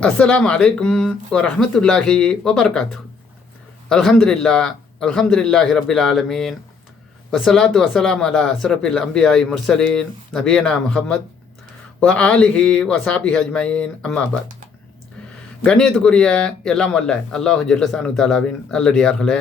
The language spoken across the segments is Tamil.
அஸ்லாம் அலைக்கும் வரஹமத்துல்லாஹி வபர்காத்து அல்ஹம்துலில்லா அல்ஹம்துலில்லாஹி ரபில் ஆலமீன் வசலாத்து வசலாம் அலா அசரபில் அம்பியாய் முர்சலீன் நபியனா முஹம்மத் வ ஆலிஹி வசாபி அஜ்மயின் அம்மாபாத் கண்ணியத்துக்குரிய எல்லாம் வல்ல அல்லாஹு ஜல்லசானு தாலாவின் நல்லடியார்களே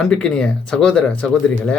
அன்பிக்கினிய சகோதர சகோதரிகளே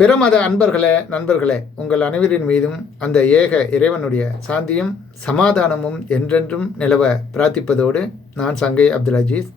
பிற மத அன்பர்களே நண்பர்களே உங்கள் அனைவரின் மீதும் அந்த ஏக இறைவனுடைய சாந்தியும் சமாதானமும் என்றென்றும் நிலவ பிரார்த்திப்பதோடு நான் சங்கை அப்துல் அஜீஸ்.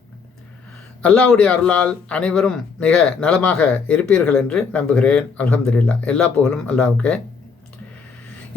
அல்லாஹ்வுடைய அருளால் அனைவரும் மிக நலமாக இருப்பீர்கள் என்று நம்புகிறேன். அல்ஹம்துலில்லா எல்லா புகழும் அல்லாவுக்கு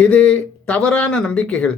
இது தவறான நம்பிக்கைகள்.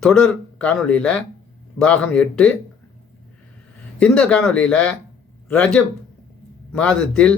தொடர் காணொளியில் பாகம் எட்டு. இந்த காணொளியில் ரஜப் மாதத்தில்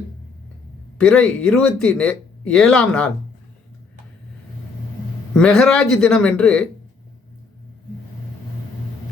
பிறை இருபத்தி நே- ஏழாம் நாள். மெஹராஜ் தினம் என்று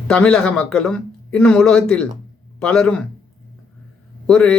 தமிழக மக்களும் இன்னும் உலகத்தில் பலரும் ஒரு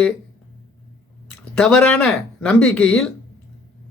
தவறான நம்பிக்கையில்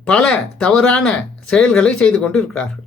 பல தவறான செயல்களை செய்து கொண்டு இருக்கிறார்கள்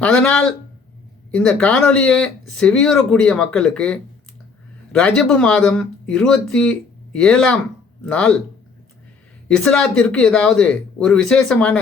அதனால் இந்த காணொலியை செவியுறக்கூடிய மக்களுக்கு ரஜபு மாதம் இருபத்தி ஏழாம் நாள் இஸ்லாத்திற்கு ஏதாவது ஒரு விசேஷமான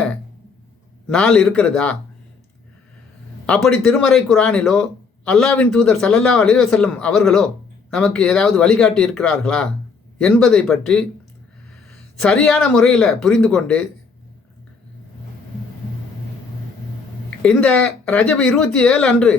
நாள் இருக்கிறதா? அப்படி திருமறை குரானிலோ அல்லாவின் தூதர் சல்லல்லா அலிவசல்லம் அவர்களோ நமக்கு ஏதாவது வழிகாட்டி இருக்கிறார்களா என்பதை பற்றி சரியான முறையில் புரிந்து கொண்டு இந்த ரஜப் இருபத்தி ஏழு அன்று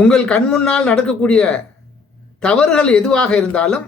உங்கள் கண் முன்னால் நடக்கக்கூடிய தவறுகள் எதுவாக இருந்தாலும்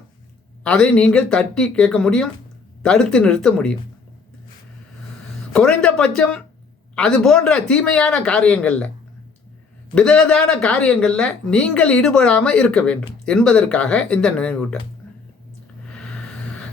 அதை நீங்கள் தட்டி கேட்க முடியும். தடுத்து நிறுத்த முடியும். குறைந்தபட்சம் அது போன்ற தீமையான காரியங்களில் விதவிதான காரியங்களில் நீங்கள் ஈடுபடாமல் இருக்க வேண்டும் என்பதற்காக இந்த நினைவூட்டல்.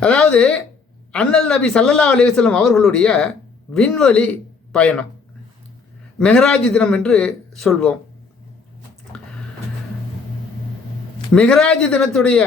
அதாவது அண்ணல் நபி சல்லல்லா அலிவசலம் அவர்களுடைய விண்வெளி பயணம் மெஹராஜ் தினம் என்று சொல்வோம். மெஹராஜ் தினத்துடைய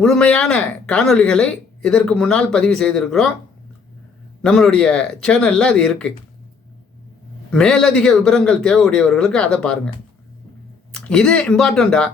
முழுமையான காணொளிகளை இதற்கு முன்னால் பதிவு செய்திருக்கிறோம். நம்மளுடைய சேனலில் அது இருக்குது மேலதிக விவரங்கள் தேவையுடையவர்களுக்கு அதை பாருங்கள் இது இம்பார்ட்டண்டா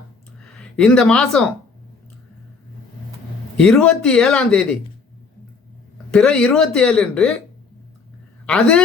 இந்த மாதம் இருபத்தி ஏழாம் தேதி பிற இருபத்தி ஏழு என்று அது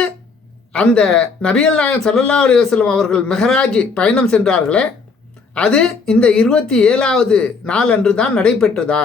அந்த நபிகள் நாயன் சல்லல்லா அலிவாஸ்லம் அவர்கள் மெஹராஜ் பயணம் சென்றார்களே அது இந்த இருபத்தி ஏழாவது நாள் அன்று தான் நடைபெற்றதா?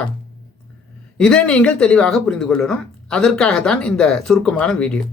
இதை நீங்கள் தெளிவாக புரிந்து கொள்ளணும். அதற்காக தான் இந்த சுருக்கமான வீடியோ.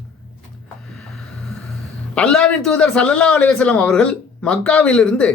அல்லாவின் தூதர் சல்லல்லா அலைஹி அவர்கள் மக்காவிலிருந்து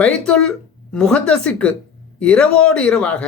பைத்துல் முகத்தஸுக்கு இரவோடு இரவாக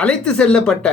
அழைத்து செல்லப்பட்ட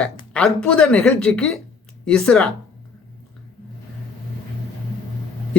அற்புத நிகழ்ச்சிக்கு இஸ்ரா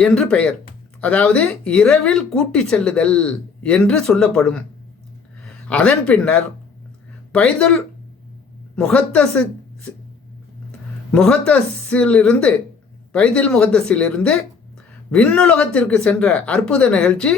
என்று பெயர். அதாவது இரவில் கூட்டி செல்லுதல் என்று சொல்லப்படும். அதன் பின்னர் பைதுல் முகத்தசு முகத்தஸிலிருந்து பைதில் முகத்தஸிலிருந்து விண்ணுலகத்திற்கு சென்ற அற்புத நிகழ்ச்சி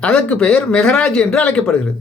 அதற்கு பெயர் மெஹராஜ் என்று அழைக்கப்படுகிறது.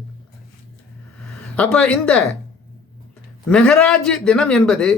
அப்போ இந்த மெஹராஜ் தினம் என்பது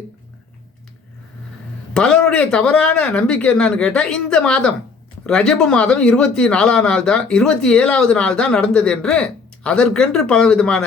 பலருடைய தவறான நம்பிக்கை என்னன்னு கேட்டால் இந்த மாதம் ரஜபு மாதம் இருபத்தி நாலாம் நாள் தான் இருபத்தி ஏழாவது நாள் தான் நடந்தது என்று அதற்கென்று பல விதமான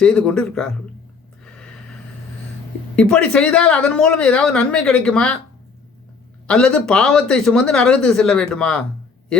செய்து கொண்டு இருக்கிறார்கள் இப்படி செய்தால் அதன் மூலம் ஏதாவது நன்மை கிடைக்குமா? அல்லது பாவத்தை சுமந்து நரகத்துக்கு செல்ல வேண்டுமா?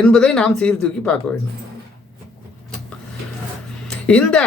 என்பதை நாம் சீர்தூக்கி பார்க்க வேண்டும். இந்த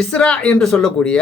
இஸ்ரா என்று சொல்லக்கூடிய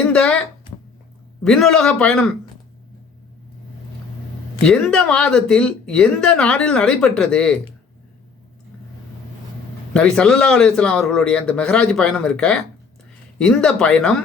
இந்த விண்ணுலக பயணம் எந்த மாதத்தில் எந்த நாடில் நடைபெற்றது? நபி சல்லா அலுவலாம் அவர்களுடைய அந்த மெஹராஜ் பயணம் இருக்க இந்த பயணம்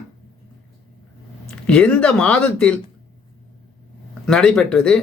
எந்த மாதத்தில் நடைபெற்றது?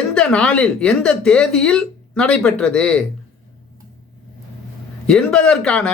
எந்த நாளில் எந்த தேதியில் நடைபெற்றது? என்பதற்கான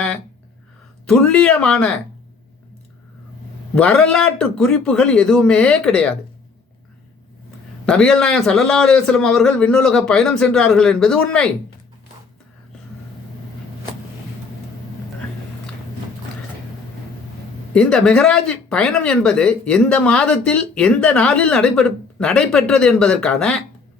துல்லியமான வரலாற்று குறிப்புகள் எதுவுமே கிடையாது. நபிகள் நாயன் ஸல்லல்லாஹு அலுவலம் அவர்கள் விண்ணுலக பயணம் சென்றார்கள் என்பது உண்மை. இந்த மெஹராஜ் பயணம் என்பது எந்த மாதத்தில் எந்த நாளில் நடைபெற நடைபெற்றது என்பதற்கான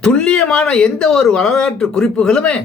துல்லியமான எந்த ஒரு வரலாற்று குறிப்புகளுமே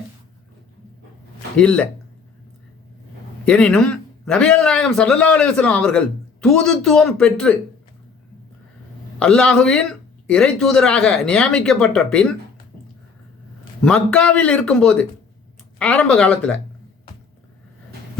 இல்லை. எனினும் நபிகள் நாயகம் சல்லா அலுவலம் அவர்கள் தூதுத்துவம் பெற்று அல்லாஹுவின் இறை தூதராக நியமிக்கப்பட்ட பின் மக்காவில் இருக்கும்போது ஆரம்ப காலத்தில்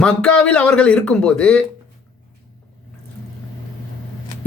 மக்காவில் அவர்கள் இருக்கும்போது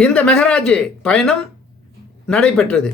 இந்த மெஹராஜ் பயணம் நடைபெற்றது.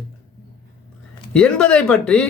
என்பதை பற்றி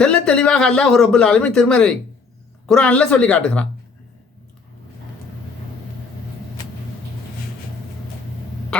தெல்ல தெளிவாக அல்லாஹ் ரபுல் ஆலமி திருமறை குரானில் சொல்லி காட்டுகிறான்.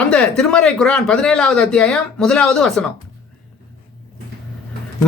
அந்த திருமறை குரான் பதினேழாவது அத்தியாயம் முதலாவது வசனம்.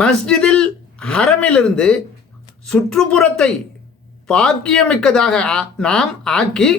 மஸ்ஜிதில் ஹரமிலிருந்து சுற்றுப்புறத்தை பாக்கியமிக்கதாக நாம் ஆக்கி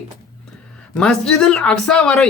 மஸ்ஜிதுல் அக்ஸா வரை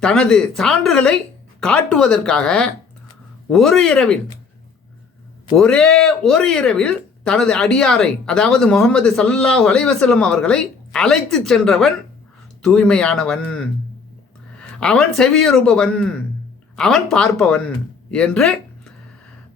தனது சான்றுகளை காட்டுவதற்காக ஒரு இரவில் ஒரே ஒரு இரவில் தனது அடியாரை அதாவது முகமது சல்லாஹ் அலைவசலம் அவர்களை அழைத்துச் சென்றவன் தூய்மையானவன். அவன் செவியுறுபவன் அவன் பார்ப்பவன் என்று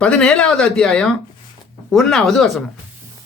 பதினேழாவது அத்தியாயம் ஒன்றாவது வசனம்.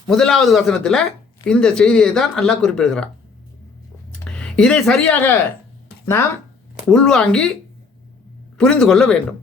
முதலாவது வசனத்தில் இந்த செய்தியை தான் நல்லா குறிப்பிடுகிறான். இதை சரியாக நாம் உள்வாங்கி புரிந்து கொள்ள வேண்டும்.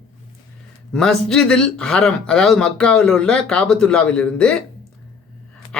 மஸ்ஜிதில் ஹரம் அதாவது மக்காவில் உள்ள காபத்துல்லாவிலிருந்து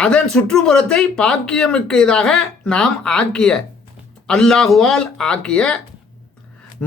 அதன் சுற்றுப்புறத்தை பாக்கியமிக்கதாக நாம் ஆக்கிய அல்லாஹுவால் ஆக்கிய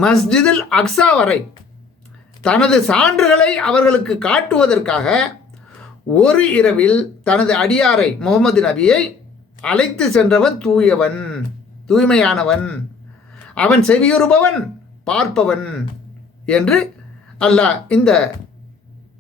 மஸ்ஜிதில் அக்ஸா வரை தனது சான்றுகளை அவர்களுக்கு காட்டுவதற்காக ஒரு இரவில் தனது அடியாரை முகமது நபியை அழைத்து சென்றவன் தூயவன். தூய்மையானவன். அவன் செவியுறுபவன் பார்ப்பவன் என்று அல்லாஹ் இந்த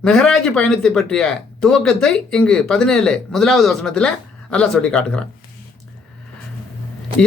மெஹராஜ் பயணத்தை பற்றிய துவக்கத்தை இங்கு பதினேழு முதலாவது வசனத்தில் அல்லாஹ் சொல்லி காட்டுகிறான்.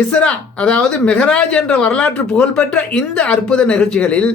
இஸ்ரா அதாவது மெஹராஜ் என்ற வரலாற்று புகழ்பெற்ற இந்த அற்புத நிகழ்ச்சிகளில்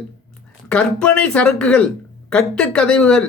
கற்பனை சரக்குகள் கட்டுக்கதைவுகள்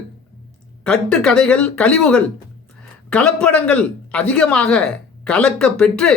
கட்டுக்கதைகள் கழிவுகள் கலப்படங்கள் அதிகமாக கலக்க பெற்று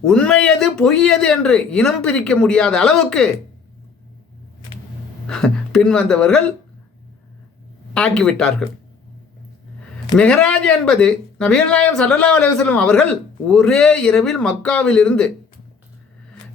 உண்மையது பொய்யது என்று இனம் பிரிக்க முடியாத அளவுக்கு பின்வந்தவர்கள் ஆக்கிவிட்டார்கள். மெஹராஜ் என்பது நபீர் நாயம் சல்லா அலுவலம் அவர்கள் ஒரே இரவில் மக்காவிலிருந்து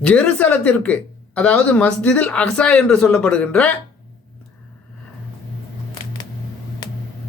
ஜெருசலத்திற்கு அதாவது மஸ்ஜிதில் அக்ஸா என்று சொல்லப்படுகின்ற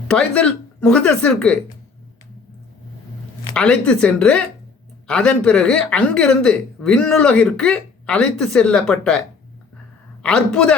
பைதல் முகதஸிற்கு அழைத்து சென்று அதன் பிறகு அங்கிருந்து விண்ணுலகிற்கு அழைத்து செல்லப்பட்ட அற்புத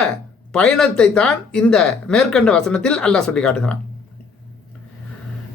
பயணத்தை தான் இந்த மேற்கண்ட வசனத்தில் அல்லாஹ் சொல்லி காட்டுகிறான்.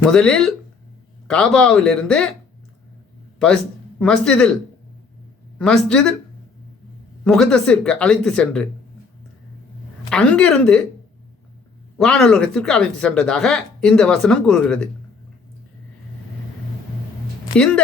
முதலில் காபாவிலிருந்து பஸ் மஸ்ஜிதில் மஸ்ஜிதில் முகதஸிற்கு அழைத்து சென்று அங்கிருந்து வானுலகத்திற்கு அழைத்து சென்றதாக இந்த வசனம் கூறுகிறது. இந்த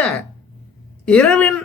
இரவின்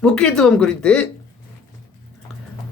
முக்கியத்துவம் குறித்து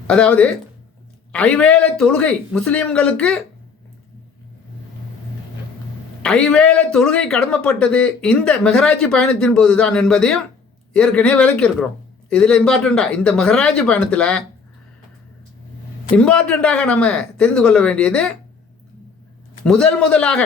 அதாவது ஐவேளை தொழுகை முஸ்லீம்களுக்கு ஐவேளை தொழுகை கடமைப்பட்டது இந்த மெஹராஜி பயணத்தின் போது தான் என்பதையும் ஏற்கனவே விளக்கியிருக்கிறோம். இதில் இம்பார்ட்டண்ட்டாக இந்த மெஹராஜி பயணத்தில் இம்பார்ட்டண்ட்டாக நம்ம தெரிந்து கொள்ள வேண்டியது முதல் முதலாக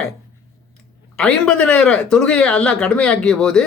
ஐம்பது நேர தொழுகையை அல்லாஹ் கடுமையாக்கிய போது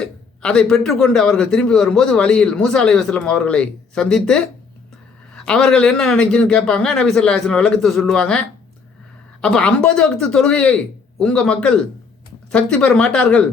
அதை பெற்றுக்கொண்டு அவர்கள் திரும்பி வரும்போது வழியில் மூசா அலைவாஸ்லம் வசலம் அவர்களை சந்தித்து அவர்கள் என்ன நினைச்சுன்னு கேட்பாங்க. நபி ஸல்லல்லாஹு விளக்கத்தை சொல்லுவாங்க. அப்போ ஐம்பது வக்து தொழுகையை உங்கள் மக்கள் சக்தி பெற மாட்டார்கள்?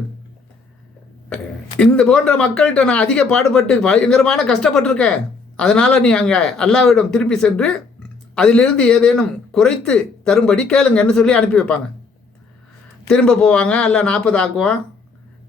இந்த போன்ற மக்கள்கிட்ட நான் அதிக பாடுபட்டு பயங்கரமான கஷ்டப்பட்டிருக்கேன். அதனால் நீ அங்கே அல்லாவிடம் திருப்பி சென்று அதிலிருந்து ஏதேனும் குறைத்து தரும்படி கேளுங்கன்னு சொல்லி அனுப்பி வைப்பாங்க. திரும்ப போவாங்க. அல்ல நாற்பது ஆக்குவான்.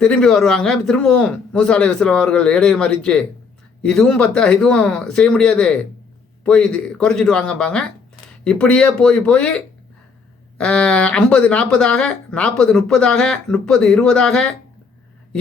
திரும்பி வருவாங்க. திரும்பவும் மூசாலை அலை அவர்கள் இடையில் மறித்து இதுவும் பத்தா இதுவும் செய்ய முடியாது போய் இது குறைச்சிட்டு வாங்கப்பாங்க இப்படியே போய் போய் ஐம்பது நாற்பதாக நாற்பது முப்பதாக முப்பது இருபதாக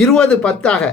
இருபது பத்தாக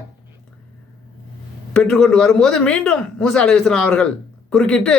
பெற்றுக்கொண்டு வரும்போது மீண்டும் மூசா அலைவசனம் அவர்கள் குறுக்கிட்டு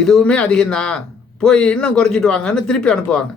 இதுவுமே அதிகம்தான் போய் இன்னும் குறைச்சிட்டு வாங்கன்னு திருப்பி அனுப்புவாங்க.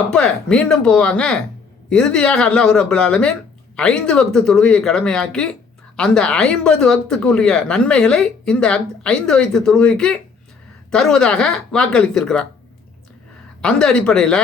அப்போ மீண்டும் போவாங்க. இறுதியாக அல்லாஹ் ரபுல் ஆலமீன் ஐந்து வக்து தொழுகையை கடமையாக்கி அந்த ஐம்பது வக்துக்குரிய நன்மைகளை இந்த ஐந்து வயது தொழுகைக்கு தருவதாக வாக்களித்திருக்கிறான் அந்த அடிப்படையில்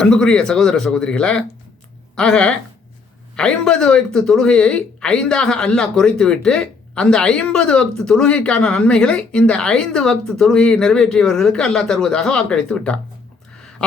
அன்புக்குரிய சகோதர சகோதரிகளை ஆக ஐம்பது வயது தொழுகையை ஐந்தாக அல்லாஹ் குறைத்துவிட்டு அந்த ஐம்பது வக்து தொழுகைக்கான நன்மைகளை இந்த ஐந்து வக்து தொழுகையை நிறைவேற்றியவர்களுக்கு அல்லாஹ் தருவதாக வாக்களித்து விட்டான்.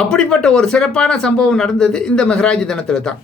அப்படிப்பட்ட ஒரு சிறப்பான சம்பவம் நடந்தது இந்த மெஹராஜ் தினத்தில் தான்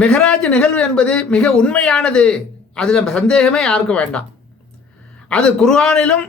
மெஹராஜ் நிகழ்வு என்பது மிக உண்மையானது. அதில் சந்தேகமே யாருக்கும் வேண்டாம். அது குர்ஆனிலும்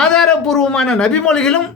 ஆதாரபூர்வமான நபிமொழிகளும்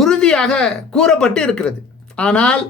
உறுதியாக கூறப்பட்டு இருக்கிறது. ஆனால்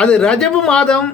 அது ரஜபு மாதம்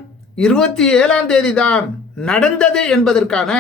இருபத்தி ஏழாம் தேதி தான் நடந்தது என்பதற்கான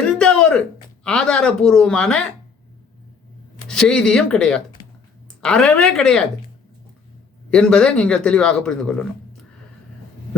எந்த ஒரு ஆதாரபூர்வமான செய்தியும் கிடையாது. அறவே கிடையாது என்பதை நீங்கள் தெளிவாக புரிந்து கொள்ளணும்.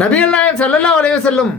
நபிகள் நாயன் ஸல்லல்லாஹு அலைஹி செல்லும்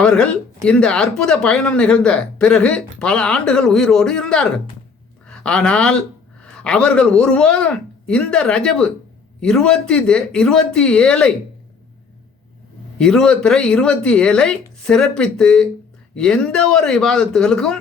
அவர்கள் இந்த அற்புத பயணம் நிகழ்ந்த பிறகு பல ஆண்டுகள் உயிரோடு இருந்தார்கள். ஆனால் அவர்கள் ஒருபோதும் இந்த ரஜபு இருபத்தி தே இருபத்தி ஏழை இருவ பிற இருபத்தி ஏழை சிறப்பித்து எந்த ஒரு விவாதத்துகளுக்கும்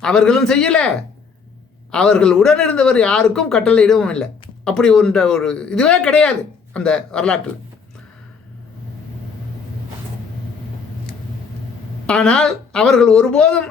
அவர்களும் செய்யலை. அவர்கள் உடனிருந்தவர் யாருக்கும் கட்டளையிடவும் இல்லை. அப்படி ஒன்ற ஒரு இதுவே கிடையாது அந்த வரலாற்றில். ஆனால் அவர்கள் ஒருபோதும்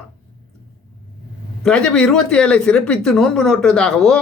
ரஜப இருபத்தி ஏழை சிறப்பித்து நோன்பு நோற்றதாகவோ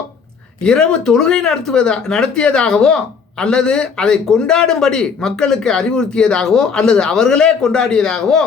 இரவு தொழுகை நடத்துவதா நடத்தியதாகவோ அல்லது அதை கொண்டாடும்படி மக்களுக்கு அறிவுறுத்தியதாகவோ அல்லது அவர்களே கொண்டாடியதாகவோ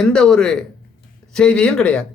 எந்த ஒரு செய்தியும் கிடையாது.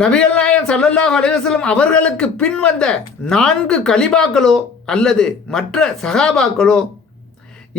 நபிகள் நாயன் சல்லல்லாஹ் அலைவசலம் அவர்களுக்கு பின் வந்த நான்கு கலிபாக்களோ அல்லது மற்ற சகாபாக்களோ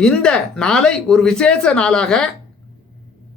இந்த நாளை ஒரு விசேஷ நாளாக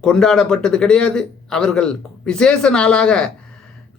கொண்டாடப்பட்டது கிடையாது. அவர்கள் விசேஷ நாளாக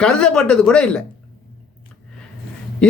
கருதப்பட்டது கூட இல்லை.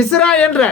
இஸ்ரா என்ற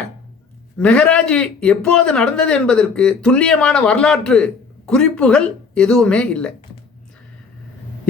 மெஹராஜி எப்போது நடந்தது என்பதற்கு துல்லியமான வரலாற்று குறிப்புகள் எதுவுமே இல்லை.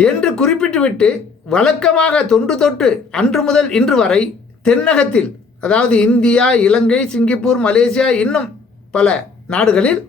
என்று குறிப்பிட்டுவிட்டு வழக்கமாக தொன்று தொட்டு அன்று முதல் இன்று வரை தென்னகத்தில் அதாவது இந்தியா இலங்கை சிங்கப்பூர் மலேசியா இன்னும் பல நாடுகளில்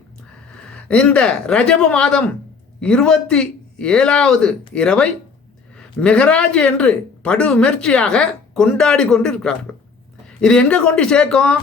இந்த ரஜப மாதம் இருபத்தி ஏழாவது இரவை மெகராஜ் என்று படு முயற்சியாக கொண்டாடி கொண்டு இருக்கிறார்கள் இது எங்கே கொண்டு சேர்க்கும்?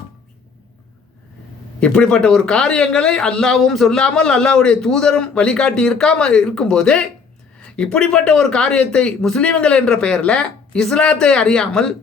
இப்படிப்பட்ட ஒரு காரியங்களை அல்லாவும் சொல்லாமல் அல்லாவுடைய தூதரும் வழிகாட்டி இருக்காமல் இருக்கும்போது இப்படிப்பட்ட ஒரு காரியத்தை முஸ்லீம்கள் என்ற பெயரில் இஸ்லாத்தை அறியாமல்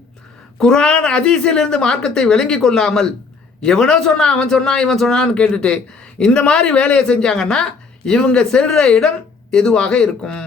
குரான் அதிசிலிருந்து மார்க்கத்தை விளங்கி கொள்ளாமல் எவனோ சொன்னான் அவன் சொன்னான் இவன் சொன்னான்னு கேட்டுட்டு இந்த மாதிரி வேலையை செஞ்சாங்கன்னா இவங்க செல்கிற இடம் எதுவாக இருக்கும்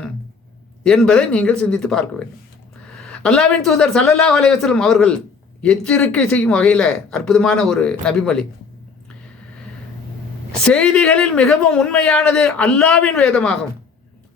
என்பதை நீங்கள் சிந்தித்து பார்க்க வேண்டும். அல்லாவின் தூதர் சல்லல்லா அலைஹி அவர்கள் எச்சரிக்கை செய்யும் வகையில் அற்புதமான ஒரு நபிமொழி. செய்திகளில் மிகவும் உண்மையானது அல்லாவின் வேதமாகும்.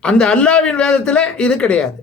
அந்த அல்லாவின் வேதத்தில் இது கிடையாது.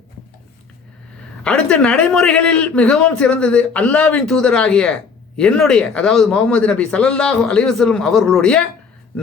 அடுத்து நடைமுறைகளில் மிகவும் சிறந்தது அல்லாவின் தூதராகிய என்னுடைய அதாவது முகமது நபி ஸல்லல்லாஹு அலைஹி அவர்களுடைய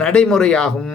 நடைமுறையாகும்.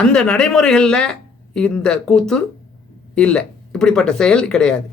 அந்த நடைமுறைகளில் இந்த கூத்து இல்லை. இப்படிப்பட்ட செயல் கிடையாது.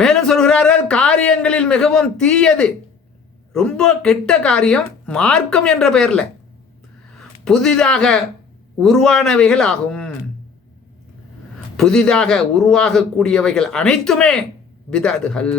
மேலும் சொல்கிறார்கள் காரியங்களில் மிகவும் தீயது ரொம்ப கெட்ட காரியம் மார்க்கம் என்ற பெயரில். புதிதாக உருவானவைகள் ஆகும். புதிதாக உருவாகக்கூடியவைகள் அனைத்துமே பிதாதுகள்.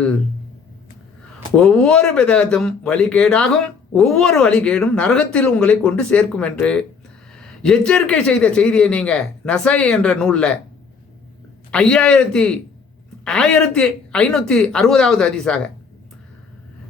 ஒவ்வொரு விதத்தும் வழிகேடாகும் ஒவ்வொரு வழிகேடும் நரகத்தில் உங்களை கொண்டு சேர்க்கும் என்று. எச்சரிக்கை செய்த செய்தியை நீங்கள் நசை என்ற நூலில் ஐயாயிரத்தி ஆயிரத்தி ஐநூற்றி அறுபதாவது அதிசாக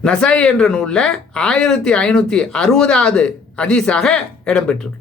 நசை என்ற நூலில் ஆயிரத்தி ஐநூற்றி அறுபதாவது ஹதீஸாக இடம்பெற்றிருக்கு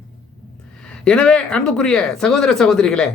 எனவே அன்புக்குரிய சகோதர சகோதரிகளே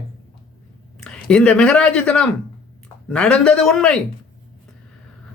இந்த மெஹராஜ் தினம் நடந்தது உண்மை.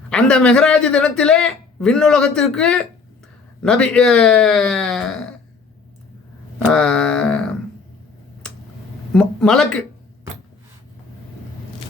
அந்த மெஹராஜ் தினத்திலே விண்ணுலகத்திற்கு நபி ம- மலக்கு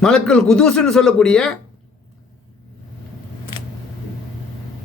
மலக்குள் குதூஸ்னு சொல்லக்கூடிய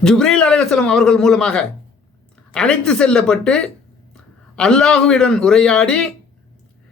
ஜுப்ரீல் அலைவசலம் அவர்கள் மூலமாக அழைத்து செல்லப்பட்டு அல்லாஹுவிடன் உரையாடி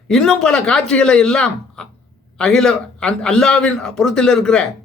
இன்னும் பல காட்சிகளை எல்லாம் அ- அகில அந் அல்லாவின் புறத்தில் இருக்கிற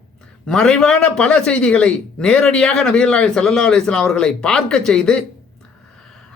மறைவான பல செய்திகளை நேரடியாக நபிகள் நாயகம் ஸல்லல்லாஹு அவர்களை பார்க்க செய்து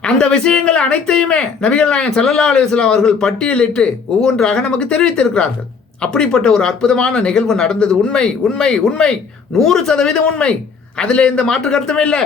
அந்த விஷயங்கள் அனைத்தையுமே நபிகள் நாயகம் சல்லல்லா அலுவலாம் அவர்கள் பட்டியலிட்டு ஒவ்வொன்றாக நமக்கு தெரிவித்திருக்கிறார்கள். அப்படிப்பட்ட ஒரு அற்புதமான நிகழ்வு நடந்தது. உண்மை உண்மை உண்மை. நூறு சதவீதம் உண்மை. அதில் எந்த மாற்று கருத்துமே இல்லை.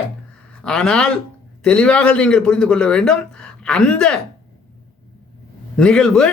ஆனால் தெளிவாக நீங்கள் புரிந்து கொள்ள வேண்டும் அந்த நிகழ்வு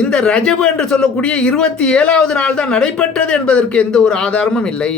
இந்த ரஜபு என்று சொல்லக்கூடிய இருபத்தி ஏழாவது நாள் தான் நடைபெற்றது என்பதற்கு எந்த ஒரு ஆதாரமும் இல்லை.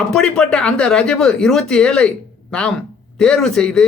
அப்படிப்பட்ட அந்த ரஜபு இருபத்தி ஏழை நாம் தேர்வு செய்து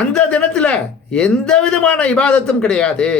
அந்த தினத்தில் எந்த விதமான இபாதத்தும் கிடையாது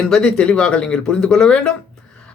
என்பதை தெளிவாக நீங்கள் புரிந்து கொள்ள வேண்டும்.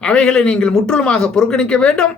அவைகளை நீங்கள் முற்றிலுமாக புறக்கணிக்க வேண்டும்.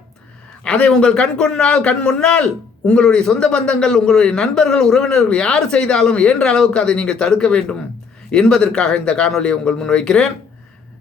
அதை உங்கள் கண்கொன்னால் கண் முன்னால் உங்களுடைய சொந்த பந்தங்கள் உங்களுடைய நண்பர்கள் உறவினர்கள் யார் செய்தாலும் ஏன்ற அளவுக்கு அதை நீங்கள் தடுக்க வேண்டும் என்பதற்காக இந்த காணொலியை உங்கள் முன் வைக்கிறேன்.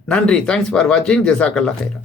நன்றி. தேங்க்ஸ் ஃபார் வாட்சிங் ஜெசாக்கல்லா ஹைரா.